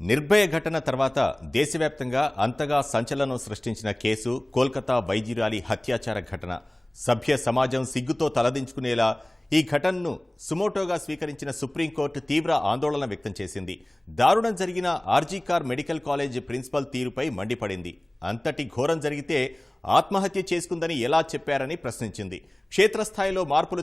నిర్భయ ఘటన తర్వాత దేశవ్యాప్తంగా అంతగా సంచలనం సృష్టించిన కేసు కోల్కతా వైద్యురాలి హత్యాచార ఘటన. సభ్య సమాజం సిగ్గుతో తలదించుకునేలా ఈ ఘటనను సుమోటోగా స్వీకరించిన సుప్రీంకోర్టు తీవ్ర ఆందోళన వ్యక్తం చేసింది. దారుణం జరిగిన ఆర్జీకార్ మెడికల్ కాలేజ్ ప్రిన్సిపల్ తీరుపై మండిపడింది. అంతటి ఘోరం జరిగితే ఆత్మహత్య చేసుకుందని ఎలా చెప్పారని ప్రశ్నించింది. క్షేత్రస్థాయిలో మార్పులు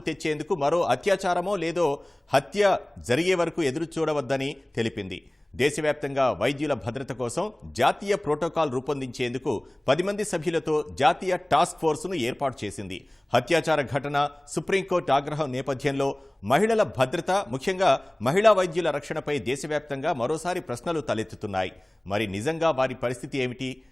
తెచ్చేందుకు మరో అత్యాచారమో లేదో హత్య జరిగే వరకు ఎదురు చూడవద్దని తెలిపింది. దేశవ్యాప్తంగా వైద్యుల భద్రత కోసం జాతీయ ప్రోటోకాల్ రూపొందించేందుకు పది మంది సభ్యులతో జాతీయ టాస్క్ ఫోర్సును ఏర్పాటు చేసింది. హత్యాచార ఘటన సుప్రీంకోర్టు ఆగ్రహం నేపథ్యంలో మహిళల భద్రత ముఖ్యంగా మహిళా వైద్యుల రక్షణపై దేశవ్యాప్తంగా మరోసారి ప్రశ్నలు తలెత్తుతున్నాయి. మరి నిజంగా వారి పరిస్థితి ఏమిటి?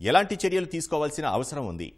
ఎలాంటి చర్యలు తీసుకోవాల్సిన అవసరం ఉంది?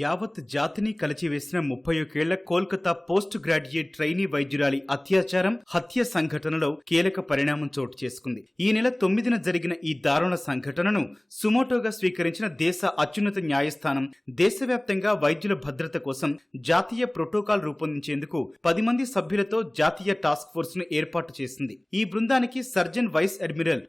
యావత్ జాతిని కలిచివేసిన ముప్పై ఒకేళ్ళ కోల్కతా పోస్ట్ గ్రాడ్యుయేట్ ట్రైనీ వైద్యురాలి అత్యాచారం హత్య సంఘటనలో కీలక పరిణామం చోటు చేసుకుంది. ఈ నెల తొమ్మిదిన జరిగిన ఈ దారుణ సంఘటనను సుమోటోగా స్వీకరించిన దేశ అత్యున్నత న్యాయస్థానం దేశవ్యాప్తంగా వైద్యుల భద్రత కోసం జాతీయ ప్రోటోకాల్ రూపొందించేందుకు పది మంది సభ్యులతో జాతీయ టాస్క్ ఫోర్స్ను ఏర్పాటు చేసింది. ఈ బృందానికి surgeon vice admiral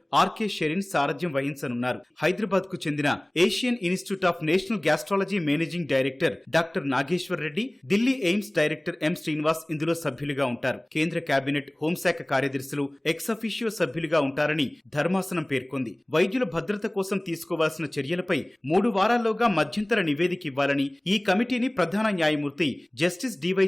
R K Sarin సారథ్యం వహించనున్నారు. హైదరాబాద్కు చెందిన Asian institute of national gastrology managing director doctor Nageshwar Reddy Delhi AIIMS director M Srinivas ఇందులో సభ్యులుగా ఉంటారు. కేంద్ర కేబినెట్ హోంశాఖ కార్యదర్శులు ఎక్సఫిషియో సభ్యులుగా ఉంటారని ధర్మాసనం పేర్కొంది. వైద్యుల భద్రత కోసం తీసుకోవాల్సిన చర్యలపై మూడు వారాల్లోగా మధ్యంతర నివేదిక ఇవ్వాలని ఈ కమిటీని ప్రధాన న్యాయమూర్తి జస్టిస్ డివై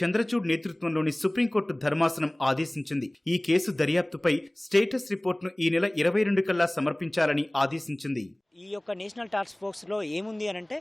చంద్రచూడ్ నేతృత్వంలోని సుప్రీంకోర్టు ధర్మాసనం ఆదేశించింది. ఈ కేసు దర్యాప్తుపై స్టేటస్ రిపోర్ట్ను ఈ నెల ఇరవై రెండు కల్లా సమర్పించాలని ఆదేశించింది. ఈ యొక్క నేషనల్ టాస్క్ ఫోర్స్లో ఏముంది అని అంటే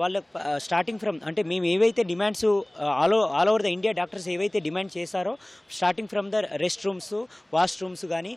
వాళ్ళ స్టార్టింగ్ ఫ్రమ్ అంటే మేము ఏవైతే demands all all over the India doctors ఏవైతే డిమాండ్ చేశారో starting from the rest rooms wash rooms కానీ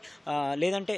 లేదంటే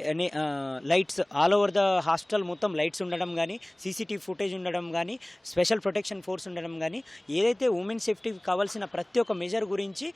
lights all over the hospital మొత్తం లైట్స్ ఉండడం కానీ సీసీటీవీ ఫుటేజ్ ఉండడం కానీ స్పెషల్ ప్రొటెక్షన్ ఫోర్స్ ఉండడం కానీ ఏదైతే ఉమెన్ సేఫ్టీకి కావాల్సిన ప్రతి ఒక్క మెజర్ గురించి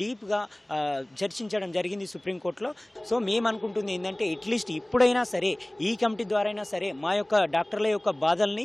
డీప్గా చర్చించడం జరిగింది సుప్రీంకోర్టులో సో మేము అనుకుంటుంది ఏంటంటే అట్లీస్ట్ ఇప్పుడైనా సరే ఈ కమిటీ ద్వారా అయినా సరే మా యొక్క డాక్టర్ల యొక్క బాధల్ని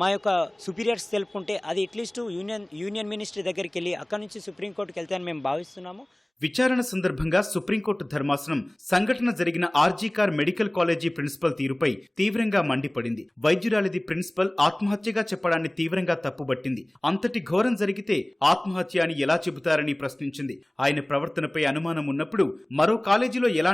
మా యొక్క సుపీరియర్స్ తెలుపుకుంటే అది అట్లీస్ట్ యూనియన్ యూనియన్ మినిస్ట్రీ దగ్గరికి వెళ్ళి అక్కడి నుంచి సుప్రీంకోర్టుకి వెళ్తే అని మేము భావిస్తున్నాము. విచారణ సందర్భంగా సుప్రీంకోర్టు ధర్మాసనం సంఘటన జరిగిన ఆర్జీకార్ మెడికల్ కాలేజీ ప్రిన్సిపల్ తీరుపై తీవ్రంగా మండిపడింది. వైద్యురాలిది ప్రిన్సిపల్ ఆత్మహత్యగా చెప్పడాన్ని తీవ్రంగా తప్పుబట్టింది. అంతటి ఘోరం జరిగితే ఆత్మహత్య అని ఎలా చెబుతారని ప్రశ్నించింది. ఆయన ప్రవర్తనపై అనుమానం ఉన్నప్పుడు మరో కాలేజీలో ఎలా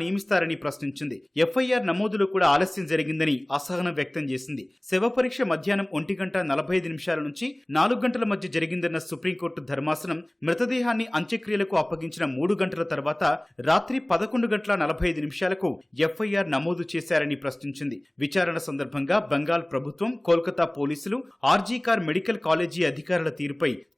నియమిస్తారని ప్రశ్నించింది. ఎఫ్ఐఆర్ నమోదులో కూడా ఆలస్యం జరిగిందని అసహనం వ్యక్తం చేసింది. శవ పరీక్ష మధ్యాహ్నం ఒంటి గంట నలభై ఐదు నిమిషాల నుంచి నాలుగు గంటల మధ్య జరిగిందన్న సుప్రీంకోర్టు ధర్మాసనం మృతదేహాన్ని అంత్యక్రియలకు అప్పగించిన మూడు మూడు గంటల తర్వాత రాత్రి పదకొండు గంటల నలభై ఐదు నిమిషాలకు ఎఫ్ఐఆర్ నమోదు చేశారని ప్రశ్నించింది. విచారణ సందర్భంగా బెంగాల్ ప్రభుత్వం కోల్కతా పోలీసులు ఆర్జీకార్ మెడికల్ కాలేజీ అధికారుల తీరుపై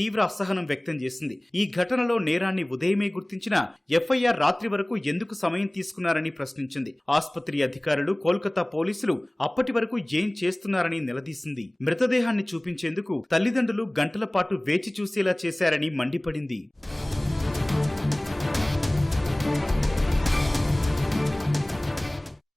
తీవ్ర అసహనం వ్యక్తం చేసింది. ఈ ఘటనలో నేరాన్ని ఉదయమే గుర్తించిన ఎఫ్ఐఆర్ రాత్రి వరకు ఎందుకు సమయం తీసుకున్నారని ప్రశ్నించింది. ఆసుపత్రి అధికారులు కోల్కతా పోలీసులు అప్పటి వరకు ఏం చేస్తున్నారని నిలదీసింది. మృతదేహాన్ని చూపించేందుకు తల్లిదండ్రులు గంటల పాటు వేచి చూసేలా చేశారని మండిపడింది.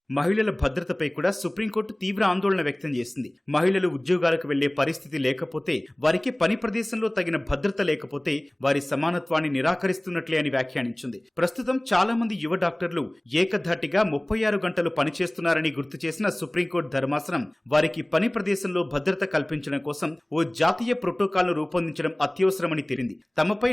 మహిళల భద్రతపై కూడా సుప్రీంకోర్టు తీవ్ర ఆందోళన వ్యక్తం చేసింది. మహిళలు ఉద్యోగాలకు వెళ్ళే పరిస్థితి లేకపోతే వారికి పని ప్రదేశంలో తగిన భద్రత లేకపోతే వారి సమానత్వాన్ని నిరాకరిస్తున్నట్లే అని వ్యాఖ్యానించింది. ప్రస్తుతం చాలా మంది యువ డాక్టర్లు ఏకధాటిగా ముప్పై ఆరు గంటలు పనిచేస్తున్నారని గుర్తు చేసిన సుప్రీంకోర్టు ధర్మాసనం వారికి పని ప్రదేశంలో భద్రత కల్పించడం కోసం ఓ జాతీయ ప్రోటోకాల్ను రూపొందించడం అత్యవసరమని తెలిపింది తమపై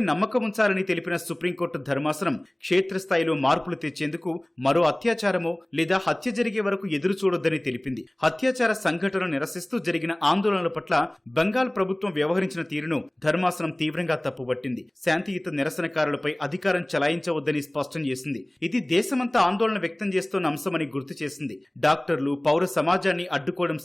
నమ్మకం ఉంచాలని తెలిపిన సుప్రీంకోర్టు ధర్మాసనం క్షేత్రస్థాయిలో మార్పులు తెచ్చేందుకు మరో అత్యాచారమో లేదా హత్య హత్య జరిగే వరకు ఎదురు చూడొద్దని తెలిపింది. హత్యాచార సంఘటనను నిరసిస్తూ జరిగిన ఆందోళనల పట్ల బెంగాల్ ప్రభుత్వం వ్యవహరించిన తీరును ధర్మాసనం తీవ్రంగా తప్పుపట్టింది. శాంతియుత నిరసనకారులపై అధికారం చలాయించవద్దని స్పష్టం చేసింది. ఇది దేశమంతా ఆందోళన వ్యక్తం చేస్తున్న అంశమని గుర్తు చేసింది. డాక్టర్లు పౌర సమాజాన్ని అడ్డుకోవడం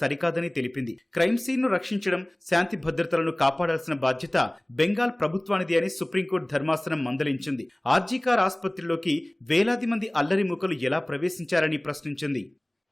సరికాదని తెలిపింది. క్రైమ్ సీన్ను రక్షించడం శాంతి భద్రతలను కాపాడాల్సిన బాధ్యత బెంగాల్ ప్రభుత్వానిది అని సుప్రీంకోర్టు ధర్మాసనం మందలించింది. ఆర్జీకార్ ఆసుపత్రిలోకి వేలాది మంది అల్లరి మూకలు ఎలా ప్రవేశించారని ప్రశ్నించింది.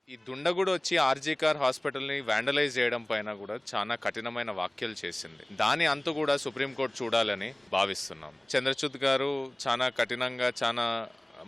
ఈ దుండగుడు వచ్చి ఆర్జీకార్ హాస్పిటల్ని వ్యాండలైజ్ చేయడం పైన కూడా చాలా కఠినమైన వ్యాఖ్యలు చేసింది. దాని అంతు కూడా సుప్రీంకోర్టు చూడాలని భావిస్తున్నాం. చంద్రచూత్ గారు చాలా కఠినంగా చాలా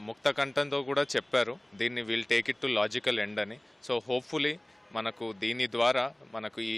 ముక్త కంఠంతో కూడా చెప్పారు. దీన్ని will take it to logical end అని. సో హోప్ఫుల్లీ మనకు దీని ద్వారా మనకు ఈ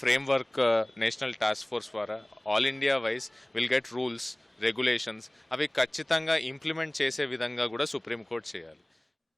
ఫ్రేమ్వర్క్ నేషనల్ టాస్క్ ఫోర్స్ ద్వారా all India wise will get rules regulations అవి ఖచ్చితంగా ఇంప్లిమెంట్ చేసే విధంగా కూడా సుప్రీంకోర్టు చేయాలి.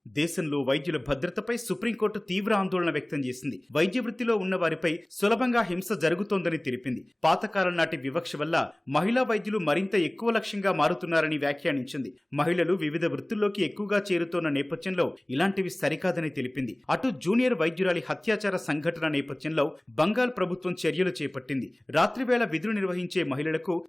దేశంలో వైద్యుల భద్రతపై సుప్రీంకోర్టు తీవ్ర ఆందోళన వ్యక్తం చేసింది. వైద్య వృత్తిలో ఉన్న వారిపై సులభంగా హింస జరుగుతోందని తెలిపింది. పాతకాలం నాటి వివక్ష వల్ల మహిళా వైద్యులు మరింత ఎక్కువ లక్ష్యంగా మారుతున్నారని వ్యాఖ్యానించింది. మహిళలు వివిధ వృత్తుల్లోకి ఎక్కువగా చేరుతోన్న నేపథ్యంలో ఇలాంటివి సరికాదని తెలిపింది. అటు జూనియర్ వైద్యురాలి హత్యాచార సంఘటన నేపథ్యంలో బంగాల్ ప్రభుత్వం చర్యలు చేపట్టింది. రాత్రివేళ విధులు నిర్వహించే మహిళలకు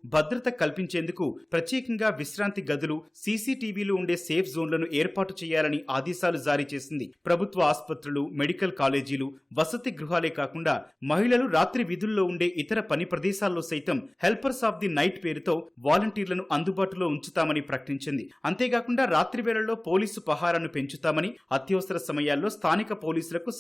భద్రత కల్పించేందుకు ప్రత్యేకంగా విశ్రాంతి గదులు సీసీటీవీలు ఉండే సేఫ్ జోన్లను ఏర్పాటు చేయాలని ఆదేశాలు జారీ చేసింది. ప్రభుత్వ ఆసుపత్రులు మెడికల్ కాలేజీలు వసతి గృహాలే కాకుండా మహిళలు రాత్రి విధుల్లో ఉండే ఇతర పని ప్రదేశాల్లో సైతం హెల్పర్స్ ఆఫ్ ది నైట్ పేరుతో వాలంటీర్లను అందుబాటులో ఉంచుతామని ప్రకటించింది. అంతేకాకుండా రాత్రి వేళల్లో పోలీసు పహారాను పెంచుతామని అత్యవసర సమయాల్లో స్థానిక పోలీసులకు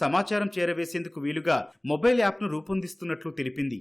సమాచారం చేరవేసేందుకు వీలుగా మొబైల్ యాప్ను రూపొందిస్తున్నట్లు తెలిపింది.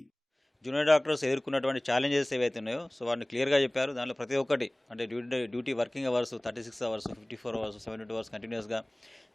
జూనియర్ డాక్టర్స్ ఎదుర్కొన్నటువంటి ఛాలెంజెస్ ఏవైతే ఉన్నాయో సో వాటిని క్లియర్గా చెప్పారు. దాంట్లో ప్రతి ఒక్కటి అంటే duty duty working hours thirty six hours fifty four hours seventy two hours కంటిన్యూస్గా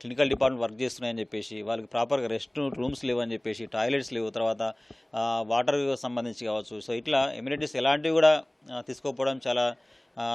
క్లినికల్ డిపార్ట్మెంట్ వర్క్ చేస్తున్నాయని చెప్పేసి వాళ్ళకి ప్రాపర్గా రెస్ట్ రూమ్స్ లేవు అని చెప్పేసి టాయిలెట్స్ లేవు తర్వాత వాటర్ సంబంధించి కావచ్చు. సో ఇట్లా ఎమ్యూనిటీస్ ఎలాంటివి కూడా తీసుకోకపోవడం చాలా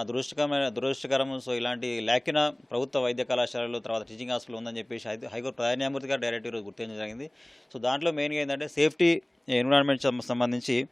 దురదృష్టకరమైన దురదృష్టకరం సో ఇలాంటి లేఖిన ప్రభుత్వ వైద్య కళాశాలలు తర్వాత టీచింగ్ హాస్పిటల్ ఉందని చెప్పేసి హై- హైకోర్టు ప్రధాన న్యాయమూర్తి గారు డైరెక్ట్ ఈరోజు గుర్తించడం జరిగింది. సో దాంట్లో మెయిన్గా ఏంటంటే సేఫ్టీ ఎన్విరాన్మెంట్ సంబంధించి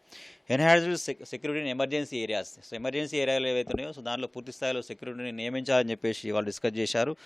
enhanced security emergency areas so emergency ఏరియాలు ఏవైతే ఉన్నాయో సో దాంట్లో పూర్తి స్థాయిలో సెక్యూరిటీని నియమించాలని చెప్పేసి వాళ్ళు డిస్కస్ చేశారు.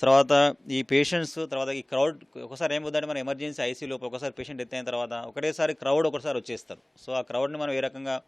తర్వాత ఈ పేషెంట్స్ తర్వాత ఈ క్రౌడ్ ఒకసారి ఏమవుతుందంటే మన ఎమర్జెన్సీ ఐసీలో ఒకసారి పేషెంట్ ఎత్తైన తర్వాత ఒకటేసారి క్రౌడ్ ఒకసారి వచ్చేస్తారు. సో ఆ క్రౌడ్ని మనం ఏ రకంగా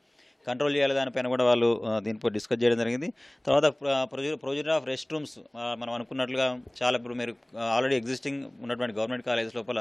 కంట్రోల్ చేయాలి దానిపైన కూడా వాళ్ళు దీనిపై డిస్కస్ చేయడం జరిగింది. తర్వాత ప్రొజీ ప్రొవిజన్ ఆఫ్ రెస్ట్ రూమ్స్ మనం అనుకున్నట్లుగా చాలా ఇప్పుడు మీరు ఆల్రెడీ ఎగ్జిస్టింగ్ ఉన్నటువంటి గవర్నమెంట్ కాలేజ్ లోపల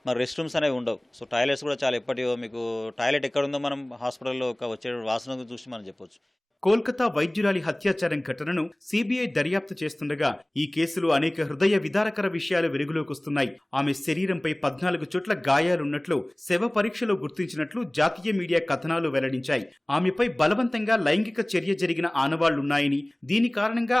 మరి రెస్ట్ రూమ్స్ అనేవి ఉండవు. సో టాయిలెట్స్ కూడా చాలా ఎప్పటివో మీకు టాయిలెట్ ఎక్కడుందో మనం హాస్పిటల్లో ఒక వచ్చే వాసన చూసి మనం చెప్పొచ్చు. కోల్కతా వైద్యురాలి హత్యాచారం ఘటనను సిబిఐ దర్యాప్తు చేస్తుండగా ఈ కేసులో అనేక హృదయ విదారకర విషయాలు వెలుగులోకొస్తున్నాయి ఆమె శరీరంపై పద్నాలుగు చోట్ల గాయాలున్నట్లు శవ పరీక్షలో గుర్తించినట్లు జాతీయ మీడియా కథనాలు వెల్లడించాయి. ఆమెపై బలవంతంగా లైంగిక చర్య జరిగిన ఆనవాళ్ళున్నాయని దీని కారణంగా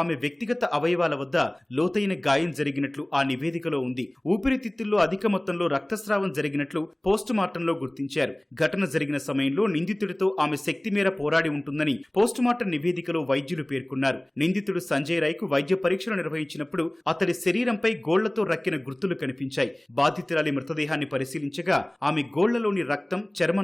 ఆమె వ్యక్తిగత అవయవాల వద్ద లోతైన గాయం జరిగినట్లు ఆ నివేదికలో ఉంది. ఊపిరితిత్తుల్లో అధిక మొత్తంలో రక్తస్రావం జరిగినట్లు పోస్టుమార్టంలో గుర్తించారు. ఘటన జరిగిన సమయంలో నిందితుడితో ఆమె శక్తి మేర పోరాడి ఉంటుందని పోస్టుమార్టం నివేదికలో వైద్యులు పేర్కొన్నారు. నిందితుడు సంజయ్ రాయ్కు వైద్య పరీక్షలు నిర్వహించినప్పుడు అతడి శరీరంపై గోళ్ళతో రక్కిన గుర్తులు కనిపించాయి. బాధితురాలి మృతదేహాన్ని పరిశీలించగా ఆమె గోళ్ళలోని రక్తం చర్మ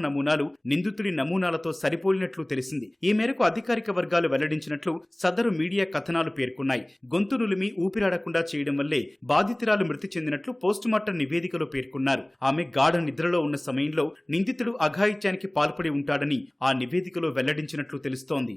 నమూనాలు నిందితుడి నమూనాలతో సరిపోలినట్లు తెలిసింది. ఈ మేరకు అధికారిక వర్గాలు వెల్లడించినట్లు సదరు మీడియా కథనాలు పేర్కొన్నాయి. గొంతు నులిమి ఊపిరాడకుండా చేయడం వల్లే బాధితురాలు మృతి చెందినట్లు పోస్టుమార్టం నివేదికలో పేర్కొన్నారు. ఆమె గాఢ నిద్రలో ఉన్న సమయంలో నిందితుడు అఘాయిత్యానికి పాల్పడి ఉంటాడని ఆ నివేదికలో వెల్లడించినట్లు తెలుస్తోంది.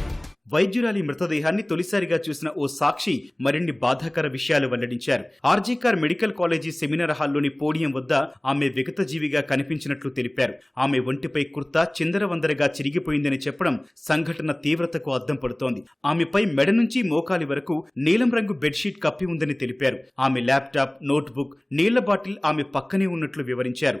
వైద్యురాలి మృతదేహాన్ని తొలిసారిగా చూసిన ఓ సాక్షి మరిన్ని బాధాకర విషయాలు వెల్లడించారు. ఆర్జీకార్ మెడికల్ కాలేజీ సెమినార్ హాల్లోని పోడియం వద్ద ఆమె విగతజీవిగా కనిపించినట్లు తెలిపారు. ఆమె ఒంటిపై కుర్తా చిందరవందరగా చిరిగిపోయిందని చెప్పడం సంఘటన తీవ్రతకు అద్దం పడుతోంది. ఆమెపై మెడ నుంచి మోకాలి వరకు నీలం రంగు బెడ్షీట్ కప్పి ఉందని తెలిపారు. ఆమె ల్యాప్టాప్ నోట్బుక్ నీళ్ళ బాటిల్ ఆమె పక్కనే ఉన్నట్లు వివరించారు.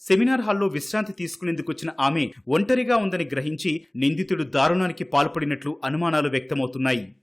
సెమినార్ హాల్లో విశ్రాంతి తీసుకునేందుకు వచ్చిన ఆమె ఒంటరిగా ఉందని గ్రహించి నిందితుడు దారుణానికి పాల్పడినట్లు అనుమానాలు వ్యక్తమవుతున్నాయి.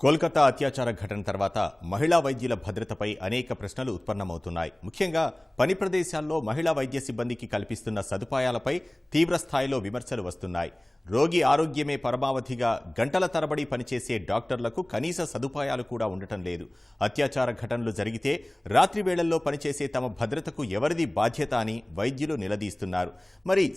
కోల్కతా అత్యాచార ఘటన తర్వాత మహిళా వైద్యుల భద్రతపై అనేక ప్రశ్నలు ఉత్పన్నమవుతున్నాయి. ముఖ్యంగా పని ప్రదేశాల్లో మహిళా వైద్య సిబ్బందికి కల్పిస్తున్న సదుపాయాలపై తీవ్ర స్థాయిలో విమర్శలు వస్తున్నాయి. రోగి ఆరోగ్యమే పరమావధిగా గంటల తరబడి పనిచేసే డాక్టర్లకు కనీస సదుపాయాలు కూడా ఉండటం లేదు. అత్యాచార ఘటనలు జరిగితే రాత్రి వేళల్లో పనిచేసే తమ భద్రతకు ఎవరిది బాధ్యత అని వైద్యులు నిలదీస్తున్నారు. మరి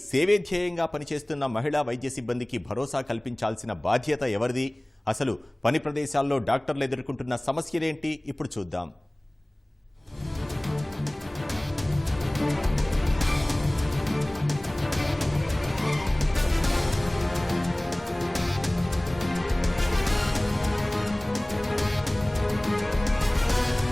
సేవే ధ్యేయంగా పనిచేస్తున్న మహిళా వైద్య సిబ్బందికి భరోసా కల్పించాల్సిన బాధ్యత ఎవరిది? అసలు పని ప్రదేశాల్లో డాక్టర్లు ఎదుర్కొంటున్న సమస్యలేంటి? ఇప్పుడు చూద్దాం.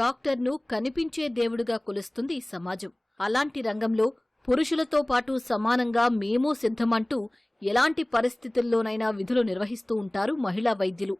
డాక్టర్ను కనిపించే దేవుడుగా కొలుస్తుంది ఈ సమాజం. అలాంటి రంగంలో పురుషులతో పాటు సమానంగా మేము సిద్ధమంటూ ఎలాంటి పరిస్థితుల్లోనైనా విధులు నిర్వహిస్తూ ఉంటారు మహిళా వైద్యులు.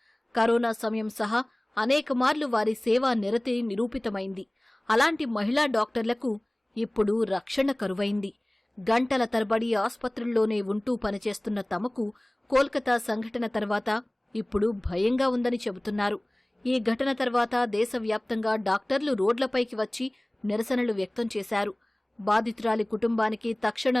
కరోనా సమయం సహా అనేక మార్లు వారి సేవా నిరతి నిరూపితమైంది. అలాంటి మహిళా డాక్టర్లకు ఇప్పుడు రక్షణ కరువైంది. గంటల తరబడి ఆస్పత్రుల్లోనే ఉంటూ పనిచేస్తున్న తమకు కోల్కతా సంఘటన తర్వాత ఇప్పుడు భయంగా ఉందని చెబుతున్నారు. ఈ ఘటన తర్వాత దేశవ్యాప్తంగా డాక్టర్లు రోడ్లపైకి వచ్చి నిరసనలు వ్యక్తం చేశారు. బాధితురాలి కుటుంబానికి తక్షణ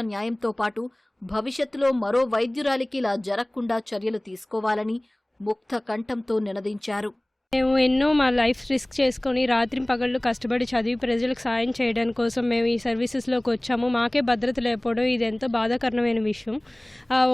న్యాయంతో పాటు భవిష్యత్తులో మరో వైద్యురాలికి ఇలా జరగకుండా చర్యలు తీసుకోవాలని ముక్త కంఠంతో నినదించారు. మేము ఎన్నో మా లైఫ్ రిస్క్ చేసుకొని రాత్రి పగళ్ళు కష్టపడి చదివి ప్రజలకు సాయం చేయడం కోసం మేము ఈ సర్వీసెస్లోకి వచ్చాము. మాకే భద్రత లేకపోవడం ఇది ఎంతో బాధాకరమైన విషయం.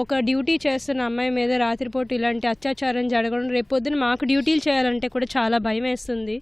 ఒక డ్యూటీ చేస్తున్న అమ్మాయి మీద రాత్రిపూట ఇలాంటి అత్యాచారం జరగడం రేపొద్దున మాకు డ్యూటీలు చేయాలంటే కూడా చాలా భయం వేస్తుంది.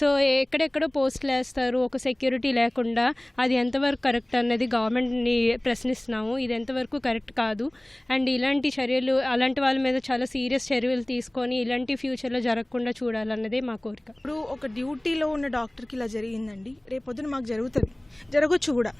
సో ఎక్కడెక్కడో పోస్టులు వేస్తారు ఒక సెక్యూరిటీ లేకుండా అది ఎంతవరకు కరెక్ట్ అన్నది గవర్నమెంట్ని ప్రశ్నిస్తున్నాము. ఇది ఎంతవరకు కరెక్ట్ కాదు. అండ్ ఇలాంటి చర్యలు అలాంటి వాళ్ళ మీద చాలా సీరియస్ చర్యలు తీసుకొని ఇలాంటి ఫ్యూచర్లో జరగకుండా చూడాలి. చూడాలన్నదే మా కోరిక. ఇప్పుడు ఒక డ్యూటీలో ఉన్న డాక్టర్కి ఇలా జరిగిందండి. రేపొద్దున మాకు జరుగుతుంది. జరగచ్చు కూడా.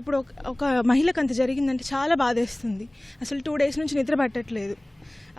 ఇప్పుడు ఒక ఒక మహిళకు అంత జరిగిందంటే చాలా బాధేస్తుంది. అసలు టూ డేస్ నుంచి నిద్ర పట్టట్లేదు.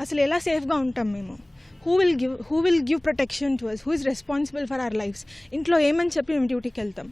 అసలు ఎలా సేఫ్గా ఉంటాం మేము? Who will give who will give protection to us who is responsible for our lifes ఇంట్లో ఏమని చెప్పి మేము డ్యూటీకి వెళ్తాం.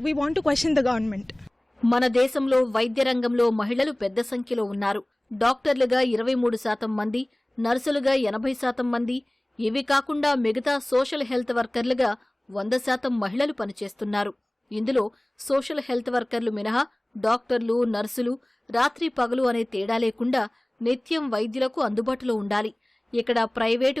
We want to question the government మన దేశంలో వైద్య రంగంలో మహిళలు పెద్ద సంఖ్యలో ఉన్నారు. డాక్టర్లుగా ఇరవై మూడు శాతం మంది నర్సులుగా ఎనభై శాతం మంది ఇవి కాకుండా మిగతా సోషల్ హెల్త్ వర్కర్లుగా వంద శాతం మహిళలు పనిచేస్తున్నారు. ఇందులో సోషల్ హెల్త్ వర్కర్లు మినహా డాక్టర్లు నర్సులు రాత్రి పగలు అనే తేడా లేకుండా నిత్యం వైద్యులకు అందుబాటులో ఉండాలి. ఇక్కడ ప్రైవేటు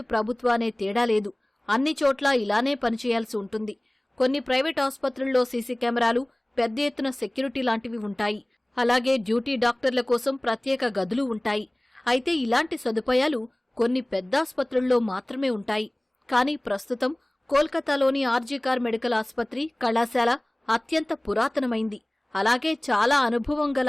ప్రభుత్వ అనే తేడా లేదు. అన్ని చోట్ల ఇలానే పనిచేయాల్సి ఉంటుంది. కొన్ని ప్రైవేట్ ఆసుపత్రుల్లో సీసీ కెమెరాలు పెద్ద ఎత్తున సెక్యూరిటీ లాంటివి ఉంటాయి. అలాగే డ్యూటీ డాక్టర్ల కోసం ప్రత్యేక గదులు ఉంటాయి. అయితే ఇలాంటి సదుపాయాలు కొన్ని పెద్ద ఆసుపత్రుల్లో మాత్రమే ఉంటాయి. కానీ ప్రస్తుతం కోల్కతాలోని ఆర్జీకార్ మెడికల్ ఆసుపత్రి కళాశాల అత్యంత పురాతనమైంది. అలాగే చాలా అనుభవం గల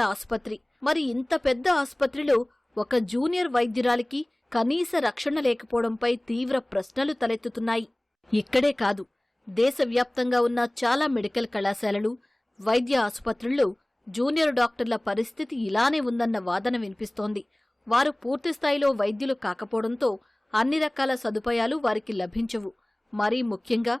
ఆసుపత్రి. మరి ఇంత పెద్ద ఆసుపత్రిలో ఒక జూనియర్ వైద్యురాలికి కనీస రక్షణ లేకపోవడంపై తీవ్ర ప్రశ్నలు తలెత్తుతున్నాయి. ఇక్కడే కాదు దేశవ్యాప్తంగా ఉన్న చాలా మెడికల్ కళాశాలలు వైద్య ఆసుపత్రుల్లో జూనియర్ డాక్టర్ల పరిస్థితి ఇలానే ఉందన్న వాదన వినిపిస్తోంది. వారు పూర్తిస్థాయిలో వైద్యులు కాకపోవడంతో అన్ని రకాల సదుపాయాలు వారికి లభించవు. మరీ ముఖ్యంగా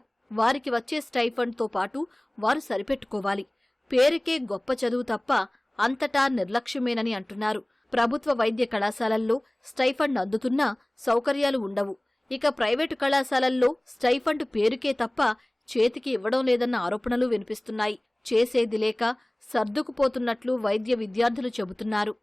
వారికి వచ్చే స్టైఫండ్తో పాటు వారు సరిపెట్టుకోవాలి. పేరుకే గొప్ప చదువు తప్ప అంతటా నిర్లక్ష్యమేనని అంటున్నారు. ప్రభుత్వ వైద్య కళాశాలల్లో స్టైఫండ్ అందుతున్నా సౌకర్యాలు ఉండవు. ఇక ప్రైవేటు కళాశాలల్లో స్టైఫండ్ పేరుకే తప్ప చేతికి ఇవ్వడం లేదన్న ఆరోపణలు వినిపిస్తున్నాయి. చేసేది లేక సర్దుకుపోతున్నట్లు వైద్య విద్యార్థులు చెబుతున్నారు.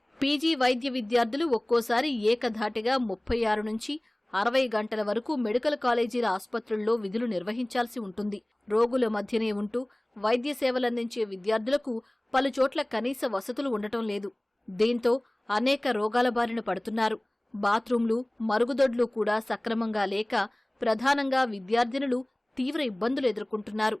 పీజీ వైద్య విద్యార్థులు ఒక్కోసారి ఏకధాటిగా ముప్పై ఆరు నుంచి అరవై గంటల వరకు మెడికల్ కాలేజీల ఆసుపత్రుల్లో విధులు నిర్వహించాల్సి ఉంటుంది. రోగుల మధ్యనే ఉంటూ వైద్య సేవలందించే విద్యార్థులకు పలుచోట్ల కనీస వసతులు ఉండటం లేదు. దీంతో అనేక రోగాల బారిన పడుతున్నారు. బాత్రూంలు మరుగుదొడ్లు కూడా సక్రమంగా లేక ప్రధానంగా విద్యార్థినులు తీవ్ర ఇబ్బందులు ఎదుర్కొంటున్నారు.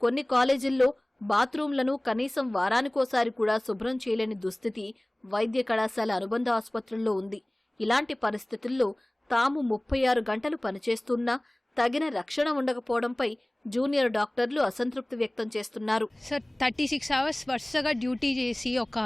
కొన్ని కాలేజీల్లో బాత్రూంలను కనీసం వారానికోసారి కూడా శుభ్రం చేయలేని దుస్థితి వైద్య కళాశాల అనుబంధ ఆసుపత్రుల్లో ఉంది. ఇలాంటి పరిస్థితుల్లో తాము ముప్పై ఆరు గంటలు పనిచేస్తున్నా తగిన రక్షణ ఉండకపోవడంపై జూనియర్ డాక్టర్లు అసంతృప్తి వ్యక్తం చేస్తున్నారు. సార్ థర్టీ సిక్స్ అవర్స్ వరుసగా డ్యూటీ చేసి ఒక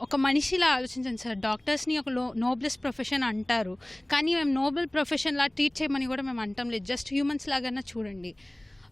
ఒక మనిషిలా ఆలోచించండి సార్. డాక్టర్స్ని ఒక లో నోబెలెస్ట్ ప్రొఫెషన్ అంటారు. కానీ మేము నోబెల్ ప్రొఫెషన్లా ట్రీట్ చేయమని కూడా మేము అంటాం లేదు. జస్ట్ హ్యూమన్స్ లాగానే చూడండి.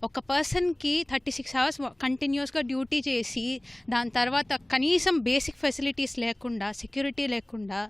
ఒక పర్సన్కి థర్టీ సిక్స్ అవర్స్ కంటిన్యూస్గా డ్యూటీ చేసి దాని తర్వాత కనీసం బేసిక్ ఫెసిలిటీస్ లేకుండా సెక్యూరిటీ లేకుండా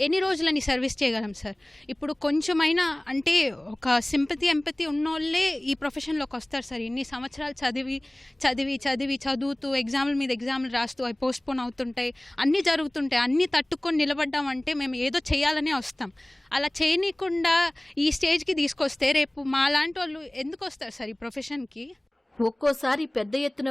ఎన్ని రోజులని సర్వీస్ చేయగలం సార్? ఇప్పుడు కొంచెమైనా అంటే ఒక సింపతి ఎంపతి ఉన్నోళ్ళే ఈ ప్రొఫెషన్లోకి వస్తారు సార్. ఇన్ని సంవత్సరాలు చదివి చదివి చదివి చదువుతూ ఎగ్జామ్ల మీద ఎగ్జామ్లు రాస్తూ అవి పోస్ట్పోన్ అవుతుంటాయి. అన్నీ జరుగుతుంటాయి. అన్నీ తట్టుకొని నిలబడ్డామంటే మేము ఏదో చేయాలనే వస్తాం. అలా చేయనీయకుండా ఈ స్టేజ్కి తీసుకొస్తే రేపు మా లాంటి వాళ్ళు ఎందుకు వస్తారు సార్ ఈ ప్రొఫెషన్కి? ఒక్కోసారి పెద్ద ఎత్తున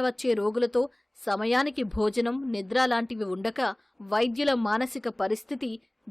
వచ్చే రోగులతో సమయానికి భోజనం నిద్ర లాంటివి ఉండక వైద్యుల మానసిక పరిస్థితి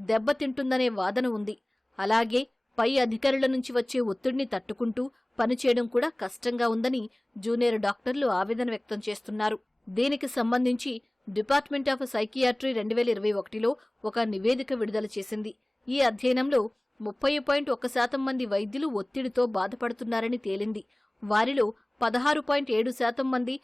దెబ్బతింటుందనే వాదన ఉంది. అలాగే పై అధికారుల నుంచి వచ్చే ఒత్తిడిని తట్టుకుంటూ పనిచేయడం కూడా కష్టంగా ఉందని జూనియర్ డాక్టర్లు ఆవేదన వ్యక్తం చేస్తున్నారు. దీనికి సంబంధించి డిపార్ట్మెంట్ ఆఫ్ సైకియాట్రీ రెండు వేల ఇరవై ఒకటిలో ఒక నివేదిక విడుదల చేసింది. ఈ అధ్యయనంలో ముప్పై పాయింట్ ఒక్క శాతం మంది వైద్యులు ఒత్తిడితో బాధపడుతున్నారని తేలింది. వారిలో పదహారు పాయింట్ ఏడు శాతం మంది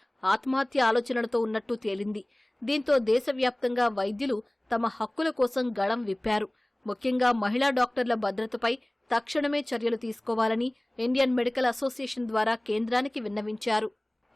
ఆత్మహత్య ఆలోచనలతో ఉన్నట్టు తేలింది. దీంతో దేశవ్యాప్తంగా వైద్యులు తమ హక్కుల కోసం గళం విప్పారు. ముఖ్యంగా మహిళా డాక్టర్ల భద్రతపై తక్షణమే చర్యలు తీసుకోవాలని ఇండియన్ మెడికల్ అసోసియేషన్ ద్వారా కేంద్రానికి విన్నవించారు.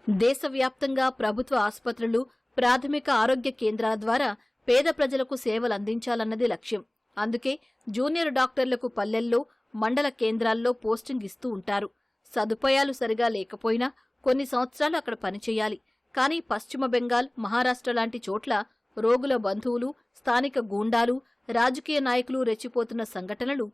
దేశవ్యాప్తంగా ప్రభుత్వ ఆసుపత్రులు ప్రాథమిక ఆరోగ్య కేంద్రాల ద్వారా పేద ప్రజలకు సేవలు అందించాలన్నది లక్ష్యం. అందుకే జూనియర్ డాక్టర్లకు పల్లెల్లో మండల కేంద్రాల్లో పోస్టింగ్ ఇస్తూ ఉంటారు. సదుపాయాలు సరిగా లేకపోయినా కొన్ని సంవత్సరాలు అక్కడ పనిచేయాలి. కానీ పశ్చిమ బెంగాల్ మహారాష్ట్ర లాంటి చోట్ల రోగుల బంధువులు స్థానిక గూండాలు రాజకీయ నాయకులు రెచ్చిపోతున్న సంఘటనలు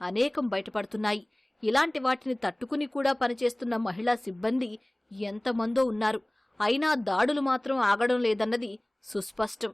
అనేకం బయటపడుతున్నాయి. ఇలాంటి వాటిని తట్టుకుని కూడా పనిచేస్తున్న మహిళా సిబ్బంది ఎంతమందో ఉన్నారు. అయినా దాడులు మాత్రం ఆగడం లేదన్నది సుస్పష్టం.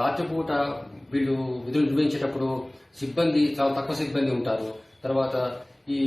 రాత్రిపూట వీళ్ళు విధులు నిర్వహించేటప్పుడు సిబ్బంది చాలా తక్కువ సిబ్బంది ఉంటారు. తర్వాత ఈ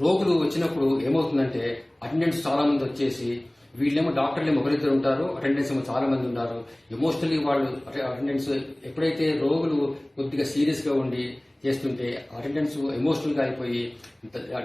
రోగులు వచ్చినప్పుడు ఏమవుతుందంటే అటెండెన్స్ చాలా మంది వచ్చేసి వీళ్ళేమో డాక్టర్లు ఒకరిద్దరు ఉంటారు అటెండెన్స్ ఏమో చాలా మంది ఉంటారు ఎమోషనలీ వాళ్ళు అటెండెన్స్ ఎప్పుడైతే రోగులు కొద్దిగా సీరియస్గా ఉండి చేస్తుంటే అటెండెన్స్ ఎమోషనల్గా అయిపోయి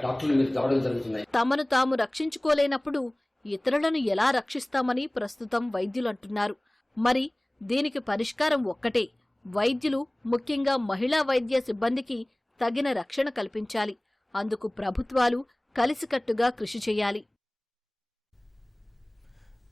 డాక్టర్ల మీద దాడులు జరుగుతున్నాయి. తమను తాము రక్షించుకోలేనప్పుడు ఇతరులను ఎలా రక్షిస్తామని ప్రస్తుతం వైద్యులు అంటున్నారు. మరి దీనికి పరిష్కారం ఒక్కటే. వైద్యులు ముఖ్యంగా మహిళా వైద్య సిబ్బందికి తగిన రక్షణ కల్పించాలి. అందుకు ప్రభుత్వాలు కలిసికట్టుగా కృషి చేయాలి.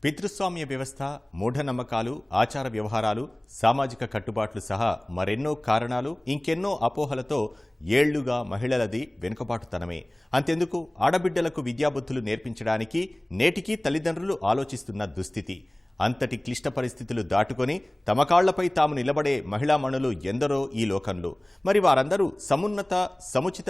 పితృస్వామ్య వ్యవస్థ మూఢనమ్మకాలు ఆచార వ్యవహారాలు సామాజిక కట్టుబాట్లు సహా మరెన్నో కారణాలు ఇంకెన్నో అపోహలతో ఏళ్ళుగా మహిళలది వెనుకబాటుతనమే. అంతెందుకు? ఆడబిడ్డలకు విద్యాబుద్ధులు నేర్పించడానికి నేటికీ తల్లిదండ్రులు ఆలోచిస్తున్న దుస్థితి. అంతటి క్లిష్ట పరిస్థితులు దాటుకొని తమ కాళ్ళపై తాము నిలబడే మహిళామణులు ఎందరో ఈ లోకంలో. మరి వారందరూ సమున్నత సముచిత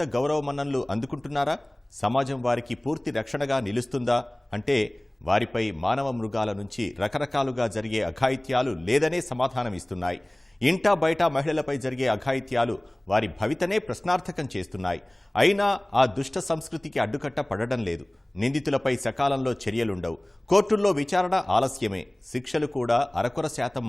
గౌరవమన్ననలు అందుకుంటున్నారా? సమాజం వారికి పూర్తి రక్షణగా నిలుస్తుందా? అంటే వారిపై మానవ మృగాల నుంచి రకరకాలుగా జరిగే అఘాయిత్యాలు లేదనే సమాధానం ఇస్తున్నాయి. ఇంటా బయట మహిళలపై జరిగే అఘాయిత్యాలు వారి భవితనే ప్రశ్నార్థకం చేస్తున్నాయి. అయినా ఆ దుష్ట సంస్కృతికి అడ్డుకట్ట పడడం లేదు. నిందితులపై సకాలంలో చర్యలుండవు. కోర్టుల్లో విచారణ ఆలస్యమే. శిక్షలు కూడా అరకొర శాతం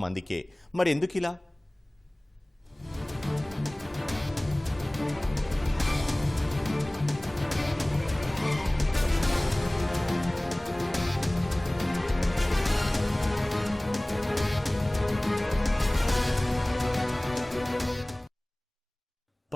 మందికే. మరెందుకిలా?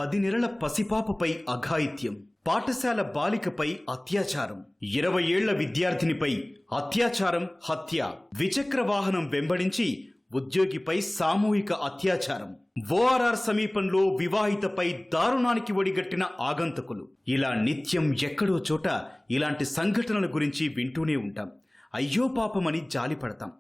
పది నెలల పసిపాపపై అఘాయిత్యం పాఠశాల బాలికపై అత్యాచారం ఇరవై ఏళ్ళ విద్యార్థినిపై అత్యాచారం హత్య ద్విచక్ర వాహనం వెంబడించి ఉద్యోగిపై సామూహిక అత్యాచారం ఓఆర్ఆర్ సమీపంలో వివాహితపై దారుణానికి ఒడిగట్టిన ఆగంతకులు. ఇలా నిత్యం ఎక్కడో చోట ఇలాంటి సంఘటనల గురించి వింటూనే ఉంటాం. అయ్యో పాపమని జాలిపడతాం.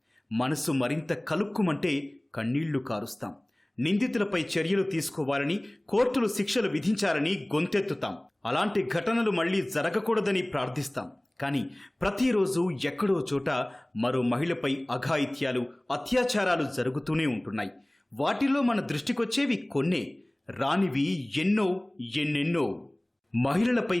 మనసు మరింత కలుక్కుమంటే కన్నీళ్ళు కారుస్తాం. నిందితులపై చర్యలు తీసుకోవాలని కోర్టులు శిక్షలు విధించాలని గొంతెత్తుతాం. అలాంటి ఘటనలు మళ్ళీ జరగకూడదని ప్రార్థిస్తాం. కానీ ప్రతిరోజు ఎక్కడో చోట మరో మహిళపై అఘాయిత్యాలు అత్యాచారాలు జరుగుతూనే ఉంటున్నాయి. వాటిలో మన దృష్టికొచ్చేవి కొన్నే. రానివి ఎన్నో ఎన్నెన్నో. మహిళలపై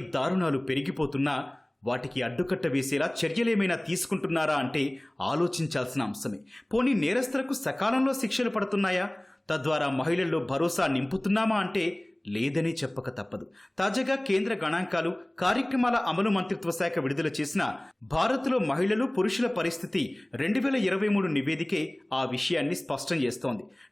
దారుణాలు పెరిగిపోతున్నా వాటికి అడ్డుకట్ట వేసేలా చర్యలేమైనా తీసుకుంటున్నారా అంటే ఆలోచించాల్సిన అంశమే. పోనీ నేరస్తులకు సకాలంలో శిక్షలు పడుతున్నాయా? తద్వారా మహిళల్లో భరోసా నింపుతున్నామా అంటే లేదని చెప్పక తప్పదు. తాజాగా కేంద్ర గణాంకాలు కార్యక్రమాల అమలు మంత్రిత్వ శాఖ విడుదల చేసిన భారత్లో మహిళలు పురుషుల పరిస్థితి రెండు వేల ఇరవై మూడు నివేదికే ఆ విషయాన్ని స్పష్టం చేస్తోంది.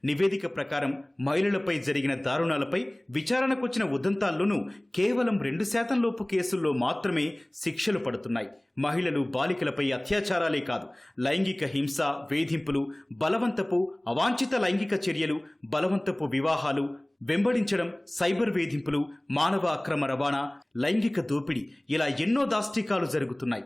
నివేదిక ప్రకారం మహిళలపై జరిగిన దారుణాలపై విచారణకొచ్చిన ఉదంతాల్లోనూ కేవలం రెండు శాతం లోపు కేసుల్లో మాత్రమే శిక్షలు పడుతున్నాయి. మహిళలు బాలికలపై అత్యాచారాలే కాదు. లైంగిక హింస వేధింపులు బలవంతపు అవాంఛిత లైంగిక చర్యలు బలవంతపు వివాహాలు వెంబడించడం సైబర్ వేధింపులు మానవ అక్రమ రవాణా లైంగిక దోపిడీ ఇలా ఎన్నో దాష్టికాలు జరుగుతున్నాయి.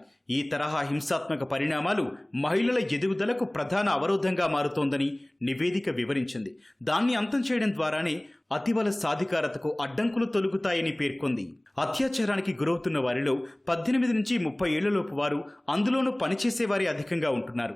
ఈ తరహా హింసాత్మక పరిణామాలు మహిళల ఎదుగుదలకు ప్రధాన అవరోధంగా మారుతోందని నివేదిక వివరించింది. దాన్ని అంతం చేయడం ద్వారానే అతివల సాధికారతకు అడ్డంకులు తొలుగుతాయని పేర్కొంది. అత్యాచారానికి గురవుతున్న వారిలో పద్దెనిమిది నుంచి ముప్పై ఏళ్ళలోపు వారు అందులోనూ పనిచేసేవారే అధికంగా ఉంటున్నారు.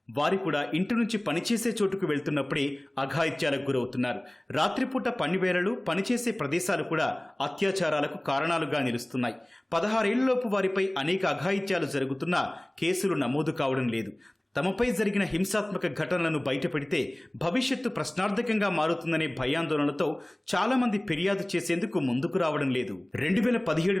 వారు కూడా ఇంటి నుంచి పనిచేసే చోటుకు వెళ్తున్నప్పుడే అఘాయిత్యాలకు గురవుతున్నారు. రాత్రిపూట పనివేళలు పనిచేసే ప్రదేశాలు కూడా అత్యాచారాలకు కారణాలుగా నిలుస్తున్నాయి. పదహారేళ్ళలోపు వారిపై అనేక అఘాయిత్యాలు జరుగుతున్నా కేసులు నమోదు కావడం లేదు. తమపై జరిగిన హింసాత్మక ఘటనలను బయటపెడితే భవిష్యత్తు ప్రశ్నార్థకంగా మారుతుందనే భయాందోళనతో చాలామంది ఫిర్యాదు చేసేందుకు ముందుకు రావడం లేదు. రెండు వేల పదిహేడు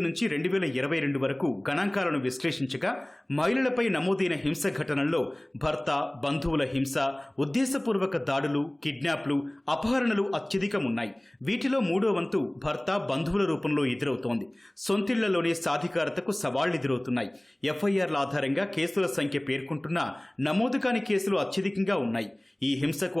నుంచి రెండు వేల ఇరవై రెండు వరకు గణాంకాలను విశ్లేషించగా మహిళలపై నమోదైన హింస ఘటనల్లో భర్త బంధువుల హింస ఉద్దేశపూర్వక దాడులు కిడ్నాప్లు అపహరణలు అత్యధికమున్నాయి. వీటిలో మూడో వంతు భర్త బంధువుల రూపంలో ఎదురవుతోంది. సొంతిళ్ళలోనే సాధికారతకు సవాళ్ళెదురవుతున్నాయి ఎఫ్ఐఆర్ల ఆధారంగా కేసుల సంఖ్య పేర్కొంటున్నా నమోదు కాని కేసులు అత్యధికంగా ఉన్నాయి. ఈ హింసకు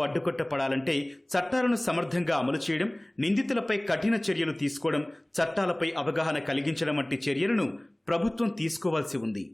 అడ్డుకట్టపడాలంటే చట్టాలను సమర్థంగా అమలు చేయడం నిందితులపై కఠిన చర్యలు తీసుకోవడం చట్టాలపై అవగాహన కలిగించడం వంటి చర్యలను ప్రభుత్వం తీసుకోవాల్సి ఉంది.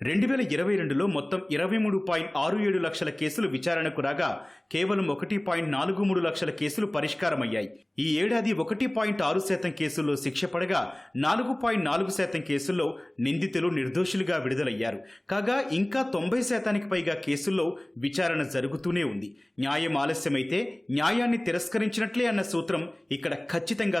రెండు వేల ఇరవై రెండులో మొత్తం ఇరవై మూడు పాయింట్ ఆరు ఏడు లక్షల కేసులు విచారణకు రాగా కేవలం ఒకటి పాయింట్ నాలుగు మూడు లక్షల కేసులు పరిష్కారమయ్యాయి. ఈ ఏడాది ఒకటి పాయింట్ ఆరు శాతం కేసుల్లో శిక్ష పడగా నాలుగు పాయింట్ నాలుగు శాతం కేసుల్లో నిందితులు నిర్దోషులుగా విడుదలయ్యారు. కాగా ఇంకా తొంభై శాతానికి పైగా కేసుల్లో విచారణ జరుగుతూనే ఉంది. న్యాయం ఆలస్యమైతే న్యాయాన్ని తిరస్కరించినట్లే అన్న సూత్రం ఇక్కడ ఖచ్చితంగా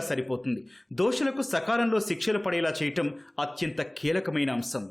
సరిపోతుంది. దోషులకు సకాలంలో శిక్షలు పడేలా చేయటం అత్యంత కీలకమైన అంశం.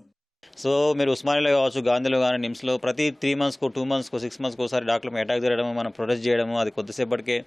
సో మీరు ఉస్మానియాలో కావచ్చు గాంధీలో కానీ నిమ్స్లో ప్రతి త్రీ మంత్స్కో టూ మంత్స్కో సిక్స్ మంత్స్కి ఒకసారి డాక్టర్ మీద అటాక్ జరగడము మనం ప్రొటెస్ట్ చేయడము అది కొద్దిసేపటికే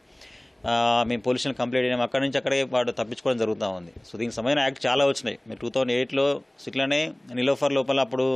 మేము పొల్యూషన్ కంప్లీట్ చేయడం అక్కడి నుంచి అక్కడే వాడు తప్పించుకోవడం జరుగుతూ ఉంది. సో దీనికి సంబంధించిన యాక్ట్ చాలా వచ్చినాయి. మీరు టూ థౌజండ్ ఎయిట్లో ఇట్లానే నిలోఫర్ లోపల అప్పుడు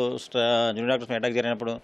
జూనియర్ డాక్టర్స్ అటాక్ జరిగినప్పుడు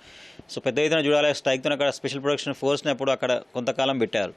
సో పెద్ద ఎత్తున చూడాలి స్ట్రైక్తో అక్కడ స్పెషల్ ప్రొడక్షన్ ఫోర్స్ని అప్పుడు అక్కడ కొంతకాలం పెట్టారు.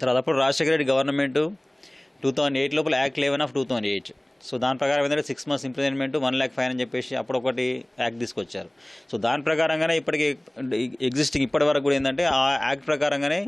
తర్వాత అప్పుడు Rajasekhara Reddy government two thousand eight లోపల act eleven of two thousand eight. So దాని ప్రకారం ఏంటంటే six months implement one lakh fine అని చెప్పేసి అప్పుడు ఒకటి యాక్ట్ తీసుకొచ్చారు. సో దాని ప్రకారంగానే ఇప్పటికి ఎగ్జిస్టింగ్ ఇప్పటి వరకు కూడా ఏంటంటే ఆ యాక్ట్ ప్రకారంగానే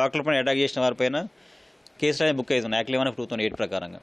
డాక్టర్ పైన అటాక్ చేసిన వారిపైన కేసులు అనేది బుక్ అవుతుంది act eleven two thousand eight ప్రకారంగా.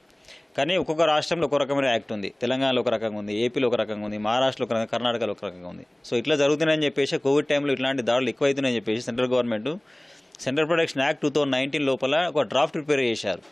కానీ ఒక్కొక్క రాష్ట్రంలో ఒక రకమైన యాక్ట్ ఉంది. తెలంగాణలో ఒక రకంగా ఉంది. ఏపీలో ఒక రకంగా ఉంది. మహారాష్ట్రలో ఒక రకంగా కర్ణాటకలో ఒక రకంగా ఉంది. సో ఇట్లా జరుగుతున్నాయని చెప్పేసి కోవిడ్ టైంలో ఇట్లాంటి దాడులు ఎక్కువ అవుతున్నాయని చెప్పేసి central government central protection act two thousand nineteen లోపల ఒక డ్రాఫ్ట్ ప్రిపేర్ చేశారు.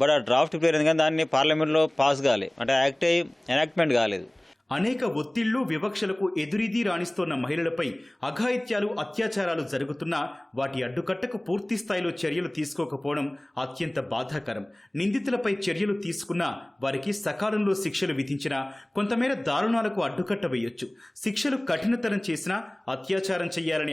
బట్ ఆ డ్రాఫ్ట్ ప్రిపేర్ అయింది కానీ దాన్ని పార్లమెంట్లో పాస్ కాలేదు అంటే యాక్ట్ అయ్యి ఎనాక్ట్మెంట్ కాలేదు. అనేక ఒత్తిళ్ళు వివక్షలకు ఎదురీది రాణిస్తోన్న మహిళలపై అఘాయిత్యాలు అత్యాచారాలు జరుగుతున్నా వాటి అడ్డుకట్టకు పూర్తి స్థాయిలో చర్యలు తీసుకోకపోవడం అత్యంత బాధాకరం. నిందితులపై చర్యలు తీసుకున్నా వారికి సకాలంలో శిక్షలు విధించినా కొంతమేర దారుణాలకు అడ్డుకట్ట వేయొచ్చు శిక్షలు కఠినతరం చేసినా అత్యాచారం చేయాలనే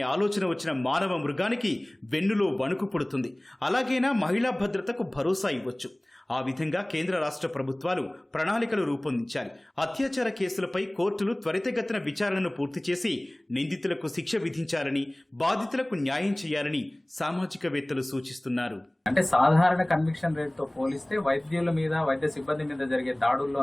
ఆలోచన వచ్చిన మానవ మృగానికి వెన్నులో వణుకు పుడుతుంది. అలాగైనా మహిళా భద్రతకు భరోసా ఇవ్వచ్చు. ఆ విధంగా కేంద్ర రాష్ట్ర ప్రభుత్వాలు ప్రణాళికలు రూపొందించాలి. అత్యాచార కేసులపై కోర్టులు త్వరితగతిన విచారణను పూర్తి చేసి నిందితులకు శిక్ష విధించాలని బాధితులకు న్యాయం చేయాలని సామాజికవేత్తలు సూచిస్తున్నారు. అంటే సాధారణ కన్విక్షన్ రేటుతో పోలిస్తే వైద్యుల మీద వైద్య సిబ్బంది మీద జరిగే దాడుల్లో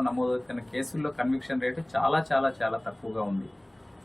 నమోదవుతున్న కేసుల్లో కన్విక్షన్ రేటు చాలా చాలా చాలా తక్కువగా ఉంది.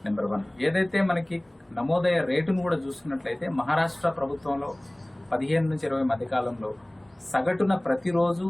నెంబర్ వన్ ఏదైతే మనకి నమోదయ్యే రేటును కూడా చూసుకున్నట్లయితే మహారాష్ట్ర ప్రభుత్వంలో పదిహేను నుంచి ఇరవై మధ్యకాలంలో సగటున ప్రతిరోజు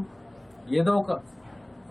ఏదో ఒక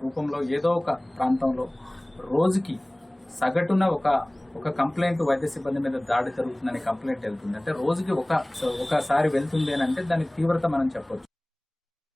రూపంలో ఏదో ఒక ప్రాంతంలో రోజుకి సగటున ఒక ఒక కంప్లైంట్ వైద్య సిబ్బంది మీద దాడి జరుగుతుందనే కంప్లైంట్ వెళ్తుంది. అంటే రోజుకి ఒక ఒకసారి వెళ్తుంది అని అంటే దాని తీవ్రత మనం చెప్పొచ్చు.